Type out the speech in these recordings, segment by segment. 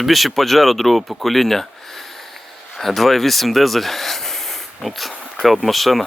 Mitsubishi Pajero другого покоління. 2.8 дизель. От така от машина.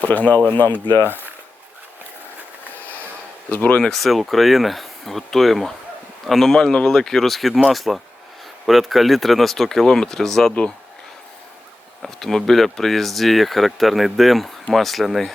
Пригнали нам для Збройних сил України. Готуємо. Аномально великий розхід масла. Порядка літри на 100 км. Ззаду автомобіля при їзді є характерний дим масляний.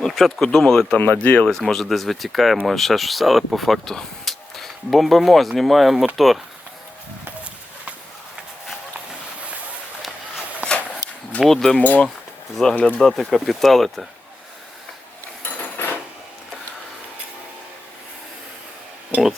Ну, спочатку думали, там надіялись, може десь витікає, може ще щось, але по факту бомбимо, знімаємо мотор. Будемо заглядати капіталити. От.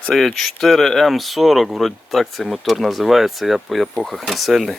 Це є 4М40, вроді так цей мотор називається, я по япохах не сильний.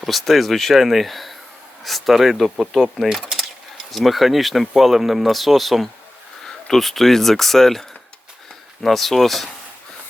Простий, звичайний, старий допотопний, з механічним паливним насосом. Тут стоїть Zexel насос,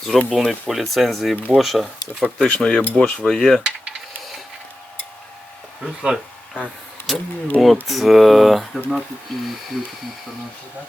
зроблений по ліцензії Bosch. Це фактично є Bosch VE. От, е, 15 і ключик на 14, так?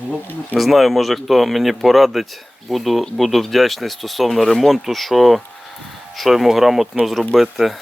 Головку на Не знаю, може хто мені порадить. Буду, буду вдячний стосовно ремонту, що, що йому грамотно зробити.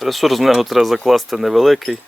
Ресурс в нього треба закласти невеликий,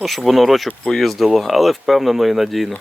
ну, щоб воно рочок поїздило, але впевнено і надійно.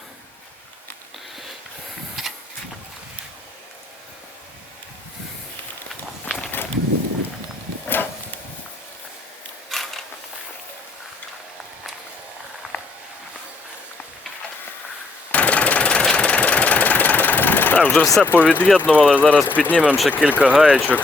Так, вже все повід'єднували, зараз піднімемо ще кілька гаєчок.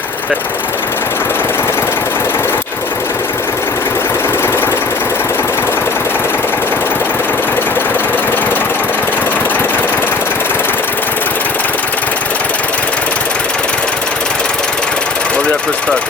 От якось так.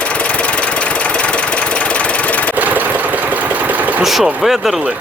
Ну що, видерли?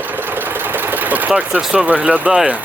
От так це все виглядає.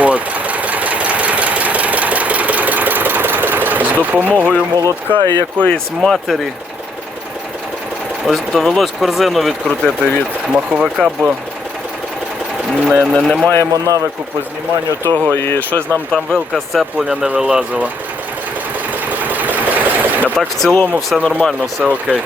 От. З допомогою молотка і якоїсь матері. Ось довелось корзину відкрутити від маховика, бо не, не, не маємо навику по зніманню того і щось нам там вилка сцеплення не вилазила. А так в цілому все нормально, все окей.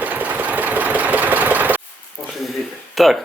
Так,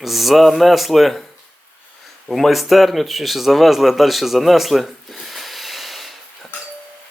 занесли в майстерню, точніше завезли, а далі занесли.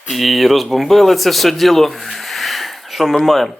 І розбомбили це все діло. Що ми маємо?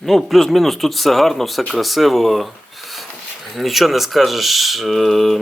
Ну, плюс-мінус тут все гарно, все красиво. Нічого не скажеш. Е,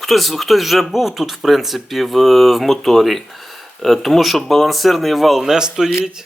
Хтось, хтось вже був тут, в принципі, в, в моторі. Е, Тому що балансирний вал не стоїть.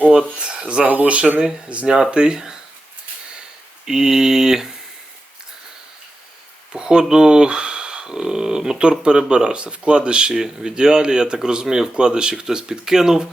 От, заглушений, знятий. І Походу, е, мотор перебирався. Вкладиші в ідеалі, я так розумію, вкладиші хтось підкинув.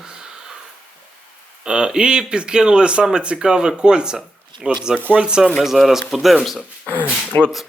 Е, І підкинули саме цікаве кольця. От за кольця ми зараз подивимося. От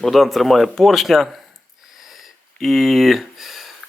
Богдан тримає поршня. І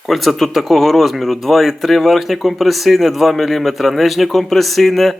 кольця тут такого розміру: 2,3 верхнє компресійне, 2 мм нижнє компресійне.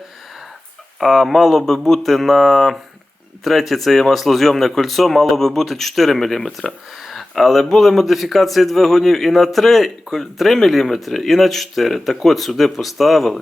А мало би бути на Третє це є маслозйомне кольцо, мало би бути 4 мм. Але були модифікації двигунів і на 3, 3 мм, і на 4 Так от сюди поставили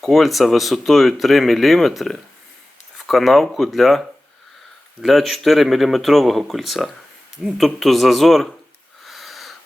кольця висотою 3 мм в канавку для для 4 мм кольця. Ну, Тобто зазор,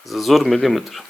зазор міліметр.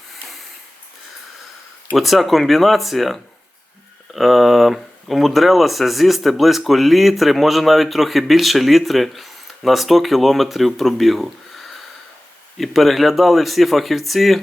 Оця комбінація. Е, умудрилася з'їсти близько літри, може навіть трохи більше літри на 100 км пробігу. І переглядали всі фахівці.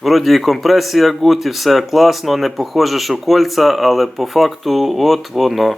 Вроді і компресія гуд, і все класно, не похоже, що кольця, але по факту от воно.